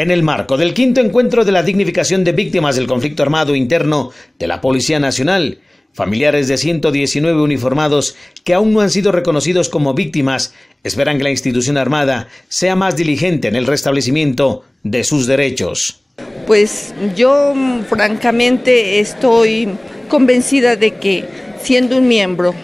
En el marco del quinto encuentro de la dignificación de víctimas del conflicto armado interno de la Policía Nacional, familiares de 119 uniformados que aún no han sido reconocidos como víctimas esperan que la institución armada sea más diligente en el restablecimiento de sus derechos. Pues yo francamente estoy convencida de que siendo un miembro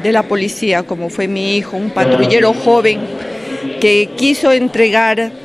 de la policía, como fue mi hijo, un patrullero joven que quiso entregar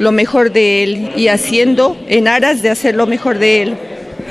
lo mejor de él y haciendo, en aras de hacer lo mejor de él,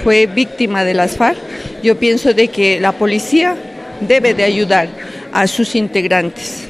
fue víctima de las FARC. Yo pienso de que la policía debe de ayudar a sus integrantes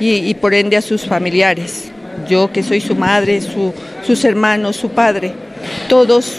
y, por ende a sus familiares. Yo que soy su madre, sus hermanos, su padre, todos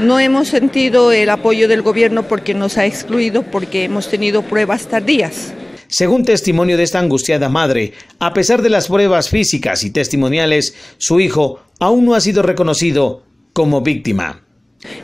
no hemos sentido el apoyo del gobierno porque nos ha excluido, porque hemos tenido pruebas tardías. Según testimonio de esta angustiada madre, a pesar de las pruebas físicas y testimoniales, su hijo aún no ha sido reconocido como víctima.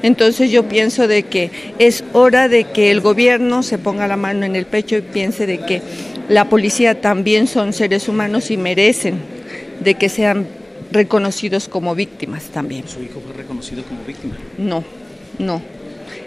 Entonces yo pienso de que es hora de que el gobierno se ponga la mano en el pecho y piense de que la policía también son seres humanos y merecen de que sean reconocidos como víctimas también. ¿Su hijo fue reconocido como víctima? No, no.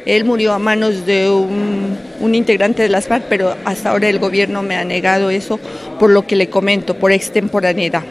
Él murió a manos de un, integrante de las FARC, pero hasta ahora el gobierno me ha negado eso por lo que le comento, por extemporaneidad.